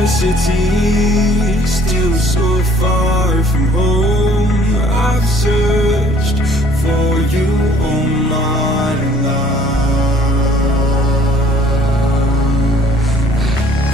A city, still so far from home. I've searched for you all my life.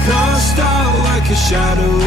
Cast out like a shadow,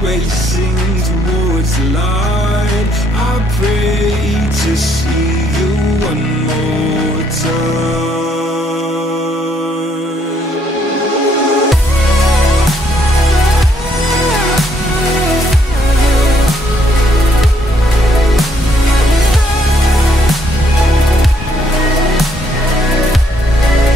racing towards the light. I pray to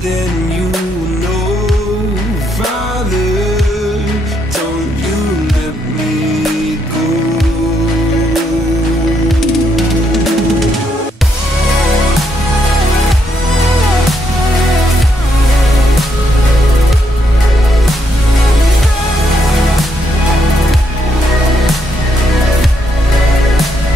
than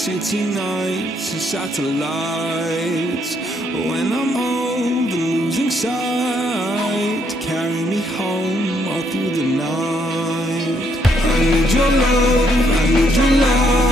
city nights and satellites. When I'm old and losing sight Carry me home all through the night. I need your love, I need your light